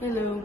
Hello.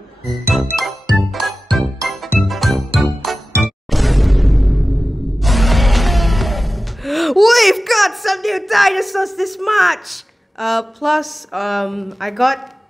We've got some new dinosaurs this March! Uh, plus, um, I got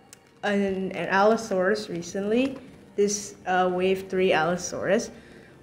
an, an Allosaurus recently. This uh, Wave 3 Allosaurus.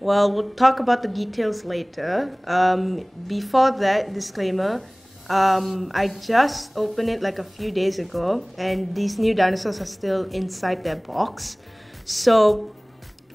Well, we'll talk about the details later. Um, before that, disclaimer, um, I just opened it like a few days ago, and these new dinosaurs are still inside their box. So,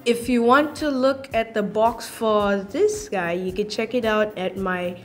if you want to look at the box for this guy, you can check it out at my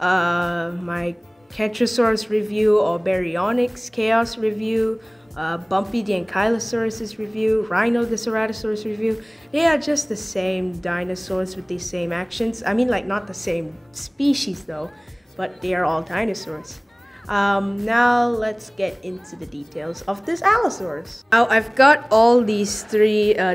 uh, my Kentrosaurus review or Baryonyx Chaos review, uh, Bumpy the Ankylosaurus review, Rhino the Ceratosaurus review. They are just the same dinosaurs with the same actions. I mean, like not the same species though but they are all dinosaurs. Um, now let's get into the details of this Allosaurus. Now I've got all these three uh,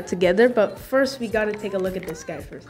together, but first we gotta take a look at this guy first.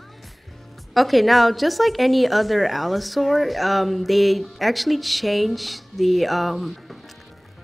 Okay, now just like any other Allosaur, um, they actually changed the, um,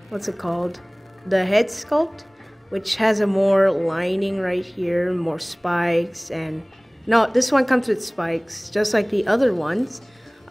what's it called? The head sculpt, which has a more lining right here, more spikes, and no, this one comes with spikes, just like the other ones.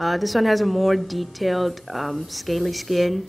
Uh, this one has a more detailed um, scaly skin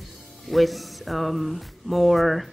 with um, more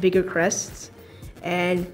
bigger crests. And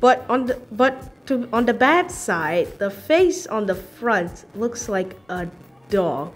but on the but to on the bad side the face on the front looks like a dog.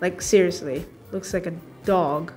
Like seriously looks like a dog.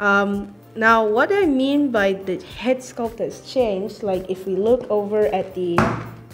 Um, now what I mean by the head sculpt has changed like if we look over at the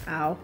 ow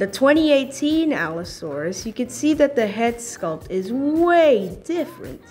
the 2018 Allosaurus, you can see that the head sculpt is way different.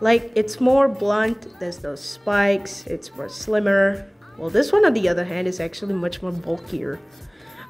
Like, it's more blunt, there's those spikes, it's more slimmer. Well, this one on the other hand is actually much more bulkier.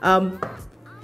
Um,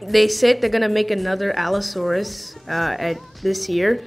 they said they're gonna make another Allosaurus uh, at this year,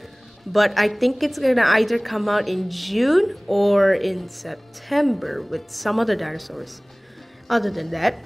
but I think it's gonna either come out in June or in September with some other dinosaurs. Other than that,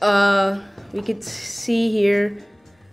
uh, we could see here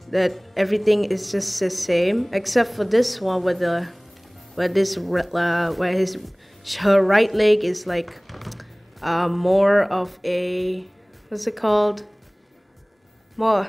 that everything is just the same except for this one where the where this uh, where his her right leg is like uh, more of a what's it called? More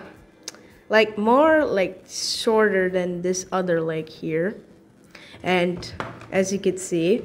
like more like shorter than this other leg here. And as you can see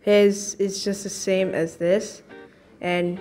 his is just the same as this. And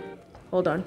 hold on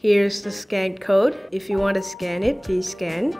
Here's the scan code. If you want to scan it, please scan.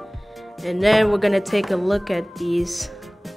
And then we're gonna take a look at these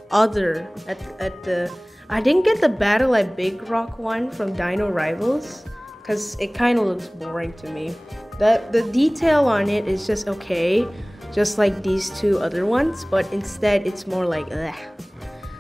other, at, at the, I didn't get the Battle at Big Rock one from Dino Rivals because it kind of looks boring to me. The, the detail on it is just okay, just like these two other ones, but instead it's more like, ugh.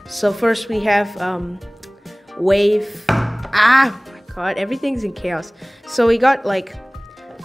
So first we have um, Wave, ah, my god, everything's in chaos. So we got like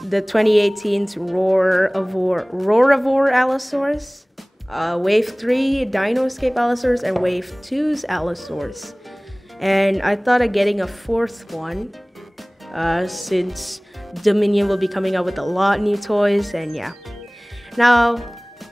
the 2018's Roar of War, Allosaurus, uh, Wave 3 Dino-Escape Allosaurus, and Wave 2's Allosaurus. And I thought of getting a fourth one uh, since Dominion will be coming out with a lot of new toys, and yeah. Now,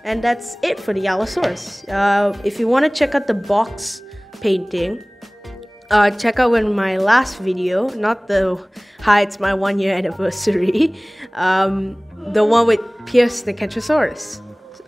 and that's it for the Allosaurus. Uh, if you want to check out the box painting, uh, check out when my last video, not the hi, it's my one year anniversary, um, the one with Pierce the Kentrosaurus,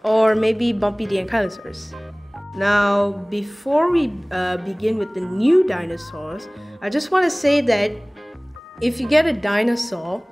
or maybe Bumpy the Ankylosaurus. Now, before we uh, begin with the new dinosaurs, I just want to say that if you get a dinosaur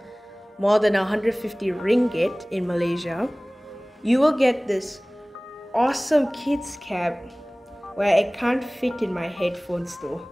more than 150 ringgit in Malaysia, you will get this awesome kids cap where it can't fit in my headphones though.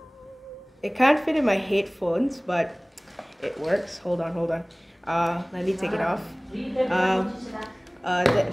It can't fit in my headphones, but it works. Hold on, hold on. Uh, let me take it off. Uh, uh,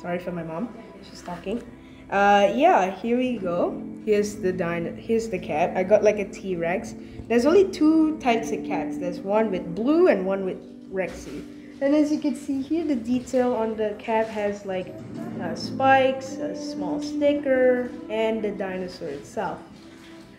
sorry for my mom. She's talking. Uh, yeah, here we go. Here's the dino. Here's the cat. I got like a T-Rex. There's only two types of cats. There's one with blue and one with Rexy. And as you can see here, the detail on the cat has like uh, spikes, a small sticker, and the dinosaur itself.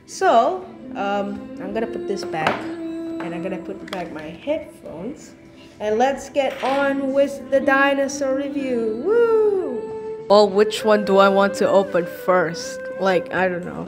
So, um, I'm gonna put this back and I'm gonna put back my headphones and let's get on with the dinosaur review. Woo! Well, which one do I want to open first? Like, I don't know.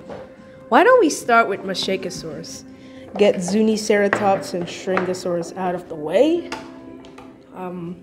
Why don't we start with Machaicosaurus? get Zuniceratops and Shringasaurus out of the way. Um,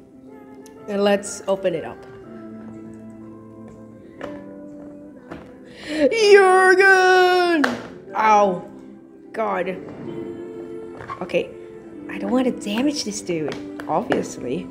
and let's open it up. Jurgen! Ow. God. Okay. I don't want to damage this dude, obviously.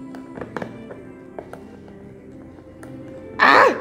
Ah!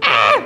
Ah!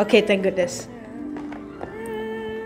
Okay, thank goodness.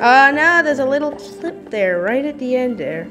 Uh, now there's a little clip there, right at the end there.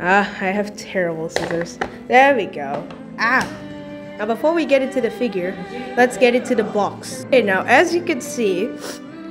Ah, I have terrible scissors. There we go. Ah! Now before we get into the figure, let's get into the box. Okay, now as you can see,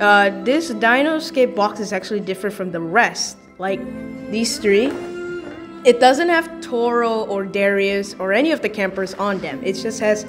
uh, this Dinoscape box is actually different from the rest. Like these three, it doesn't have Toro or Darius or any of the campers on them. It just has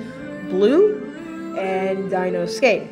Blue and Dinoscape.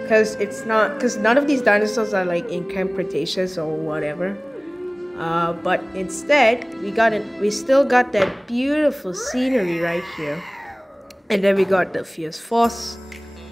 Because it's not, because none of these dinosaurs are like in Camp Cretaceous or whatever. Uh, but instead, we got it. We still got that beautiful scenery right here, and then we got the fierce force.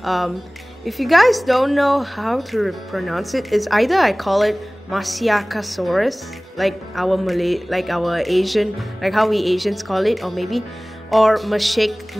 Um, if you guys don't know how to pronounce it it, is either I call it Masiakasaurus, like our Malay, like our Asian, like how we Asians call it, or maybe, or Mashake,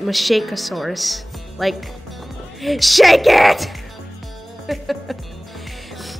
Mashakasaurus, like shake it.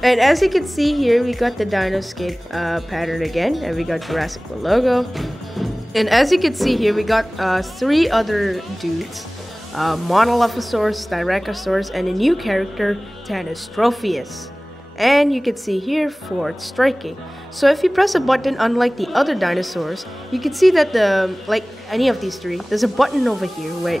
And as you can see here, we got the Dinoscape uh, pattern again, and we got Jurassic World logo. And as you can see here, we got uh, three other dudes. Uh, Monolophosaurus, Styracosaurus, and a new character, Tanystropheus. And you can see here for striking. So if you press a button, unlike the other dinosaurs, you can see that the like any of these three, there's a button over here where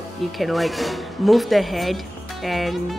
you can like move the head and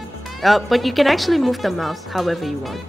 uh, but you can actually move the mouse however you want.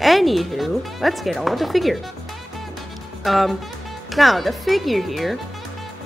Anywho, let's get on with the figure. Um, now, the figure here,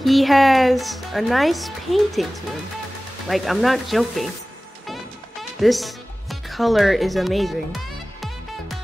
he has a nice painting to him. Like, I'm not joking. This color is amazing.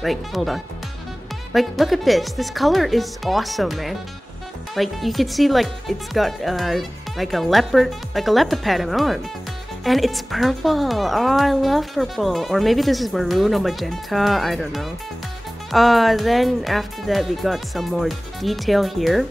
Like, hold on. Like, look at this. This color is awesome, man. Like, you can see, like, it's got, uh, like a leopard, like a leopard pattern on and it's purple. Oh, I love purple. Or maybe this is maroon or magenta. I don't know. Uh, then after that, we got some more detail here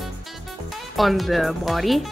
on the body.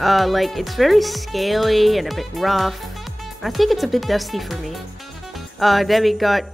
Uh, like it's very scaly and a bit rough. I think it's a bit dusty for me. Uh, then we got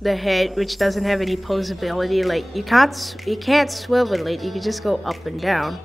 the head, which doesn't have any posability. Like you can't you can't swivel it. You can just go up and down.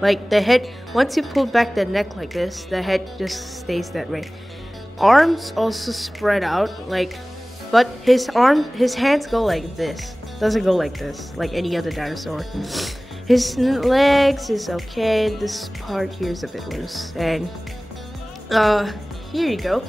Like the head, once you pull back the neck like this, the head just stays that way. Arms also spread out, like, but his arm, his hands go like this. Doesn't go like this, like any other dinosaur. His legs is okay. This part here is a bit loose. And uh, here you go.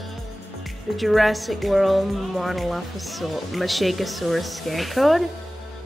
The Jurassic World Monolophosaurus scan code. It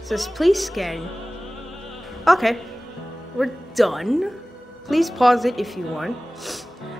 says please scan. Okay we're done. Please pause it if you want.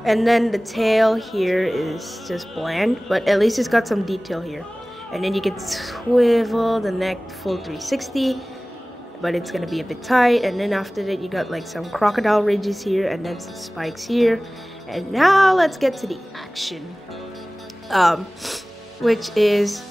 And then the tail here is just bland, but at least it's got some detail here. And then you can swivel the neck full 360, but it's gonna be a bit tight. And then after that, you got like some crocodile ridges here, and then some spikes here. And now let's get to the action, um, which is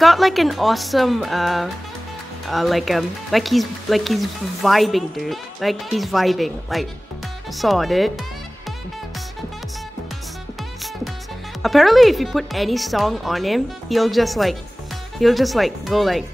got like an awesome uh, uh, like um like he's like he's vibing dude. Like he's vibing like saw it. Apparently if you put any song on him he'll just like he'll just like go like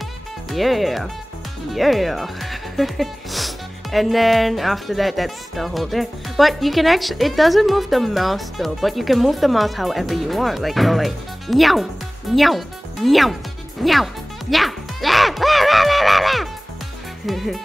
yeah yeah and then after that that's the whole thing. But you can actually it doesn't move the mouse though. But you can move the mouse however you want. Like go like meow meow meow, meow, meow.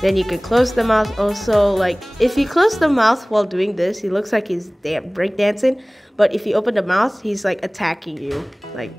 then you can close the mouth also like if you close the mouth while doing this he looks like he's break dancing but if you open the mouth he's like attacking you like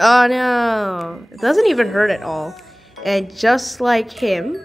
oh no. It doesn't even hurt at all. And just like him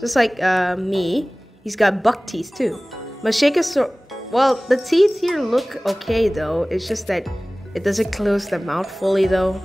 just like uh, me he's got buck teeth too. Mashakasaur well the teeth here look okay though. It's just that It doesn't close the mouth fully though.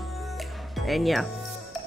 And yeah.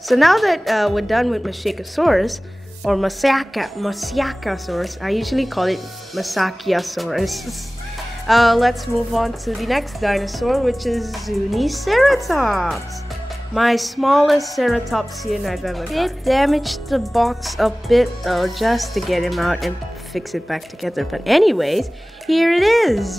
So now that uh, we're done with Mashikosaurus, or Masaka, Masiakasaurus, I usually call it Masakiasaurus. Uh, let's move on to the next dinosaur, which is Zuniceratops. My smallest ceratopsian I've ever got. It damaged the box a bit though, just to get him out and fix it back together. But anyways, here it is,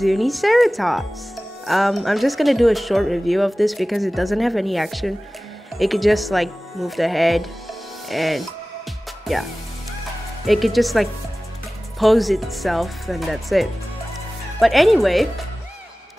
Zuniceratops. Um, I'm just gonna do a short review of this because it doesn't have any action. It could just like move the head and yeah. It could just like pose itself and that's it. But anyway,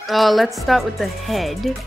uh, let's start with the head.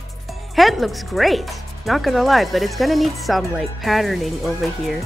Head looks great, not gonna lie, but it's gonna need some like patterning over here.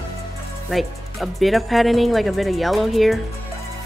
Like a bit of patterning, like a bit of yellow here,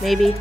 maybe.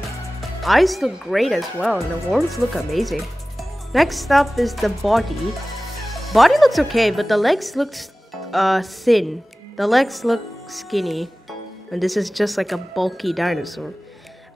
Eyes look great as well, and the horns look amazing. Next up is the body. Body looks okay, but the legs look uh, thin. The legs look skinny. And this is just like a bulky dinosaur.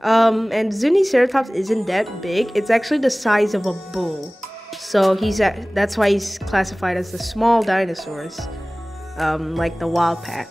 Um, and Zuniceratops isn't that big. It's actually the size of a bull. So he's at, that's why he's classified as the small dinosaurs, um, like the wild pack.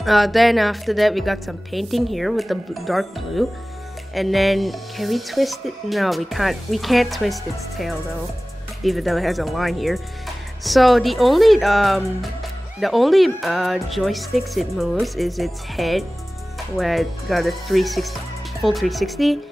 Uh, then after that, we got some painting here with the dark blue. And then, can we twist it? No, we can't. We can't twist its tail though, even though it has a line here. So the only um, the only uh, joysticks it moves is its head, where it got a 360 full 360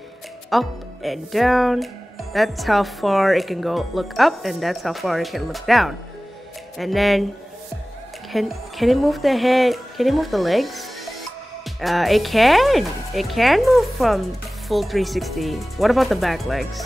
up and down. That's how far it can go look up and that's how far it can look down. And then can can it move the head can it move the legs? Uh, it can it can move from full 360 what about the back legs?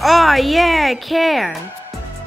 Oh yeah it can.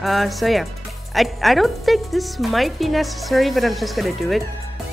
Uh, so yeah I, I don't think this might be necessary but I'm just gonna do it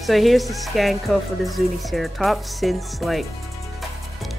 so here's the scan code for the Zuniceratops since like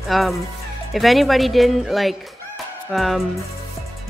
um, if anybody didn't like um,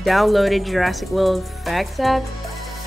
downloaded Jurassic World Facts app,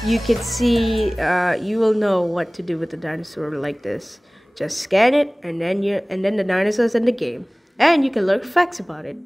you could see uh, you will know what to do with the dinosaur like this. Just scan it, and then you and then the dinosaur's in the game, and you can learn facts about it.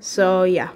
So yeah.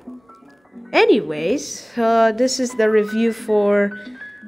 Anyways, uh, this is the review for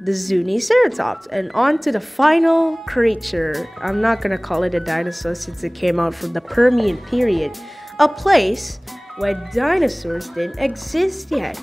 the Zuni Zuniceratops. And on to the final creature. I'm not gonna call it a dinosaur since it came out from the Permian period, a place where dinosaurs didn't exist yet.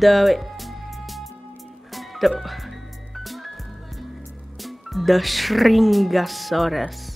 The the the Shringasaurus.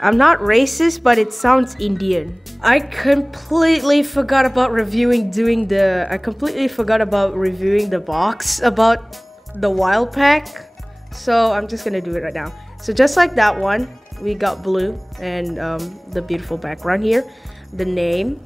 I'm not racist, but it sounds Indian. I completely forgot about reviewing doing the I completely forgot about reviewing the box about the wild pack. So I'm just gonna do it right now. So just like that one, we got blue and um, the beautiful background here. The name.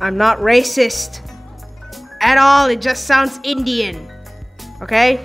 I'm not racist at all. It just sounds Indian. Okay.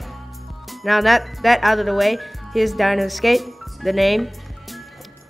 Now that that out of the way, here's Dino Escape. The name.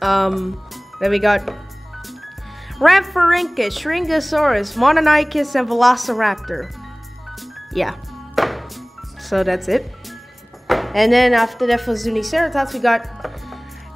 Um, then we got Rhamphorhynchus, Shringasaurus, Mononychus, and Velociraptor. Yeah. So that's it. And then after that for Zuniceratops, we got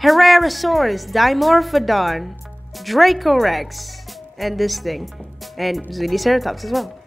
Herrerasaurus, Dimorphodon, Dracorex, and this thing. And Zuniceratops as well.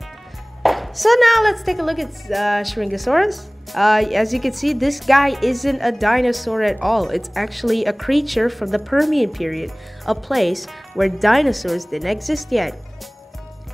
So now let's take a look at uh, Shringasaurus. Uh, as you can see, this guy isn't a dinosaur at all. It's actually a creature from the Permian period, a place where dinosaurs didn't exist yet.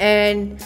And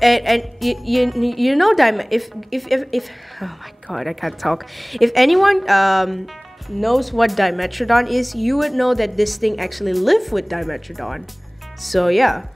and, and you, you you know if, if if if oh my god I can't talk. If anyone um knows what Dimetrodon is, you would know that this thing actually lived with Dimetrodon. So yeah.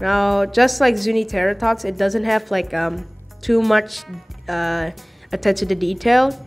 Now just like Zuniceratops, it doesn't have like um too much uh attention to the detail.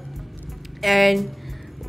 And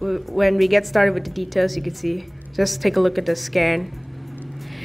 when we get started with the details, you can see, just take a look at the scan.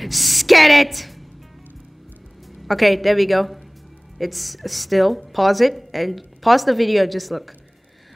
Scan it! Okay, there we go. It's still. Pause it and pause the video just look.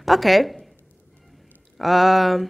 Okay. Um,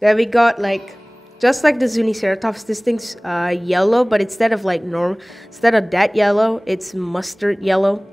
there we got like, just like the Zuniceratops, this thing's uh, yellow, but instead of like norm, instead of that yellow, it's mustard yellow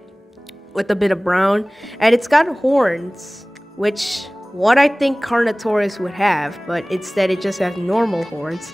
with a bit of brown. And it's got horns, which what I think Carnotaurus would have, but instead it just has normal horns.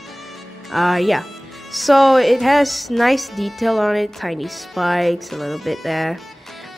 Uh, yeah. So it has nice detail on it, tiny spikes, a little bit there.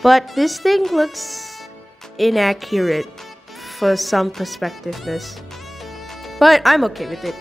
But this thing looks inaccurate for some perspectiveness. But I'm okay with it.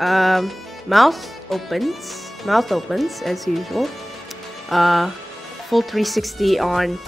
Um, mouth opens, mouth opens as usual. Uh, full 360 on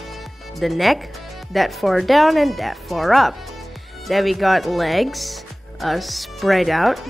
the neck, that far down and that far up. Then we got legs, uh, spread out,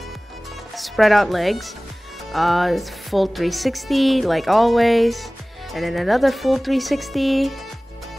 spread out legs, uh, full 360 like always, and then another full 360.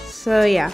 So yeah,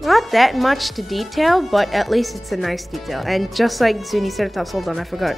not that much to detail, but at least it's a nice detail. And just like Zuniceratops, hold on, I forgot.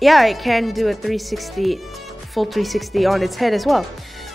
Yeah, it can do a 360, full 360 on its head as well.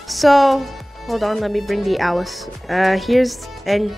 So, hold on, let me bring the Alice. Uh, here's, and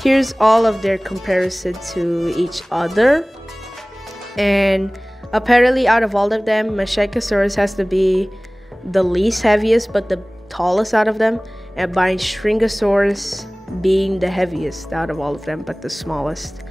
here's all of their comparison to each other. And apparently out of all of them, Machaicosaurus has to be the least heaviest, but the tallest out of them. And by Shringasaurus being the heaviest out of all of them, but the smallest.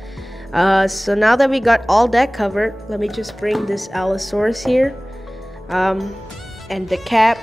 Uh, so now that we got all that covered, let me just bring this Allosaurus here. Um, and the cap.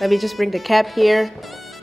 Let me just bring the cap here.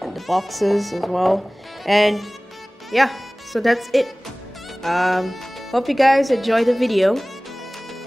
And the boxes as well. And yeah, so that's it. Um, hope you guys enjoyed the video.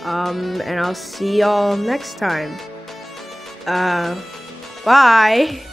Um, and I'll see y'all next time. Uh, bye.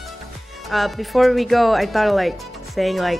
Uh, before we go, I thought of like saying like,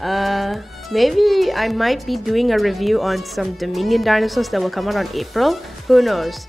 uh, maybe I might be doing a review on some Dominion dinosaurs that will come out on April. Who knows?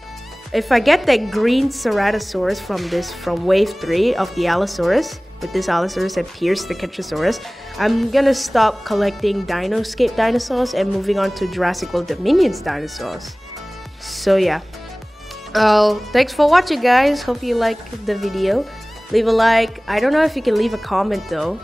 If I get that green Ceratosaurus from this from wave 3 of the Allosaurus, with this Allosaurus and Pierce the Kentrosaurus, I'm gonna stop collecting Dinoscape dinosaurs and moving on to Jurassic World Dominions dinosaurs. So yeah. Uh, thanks for watching guys. Hope you like the video leave a like. I don't know if you can leave a comment though.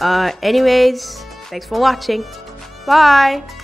Uh, anyways, thanks for watching. Bye. Bye.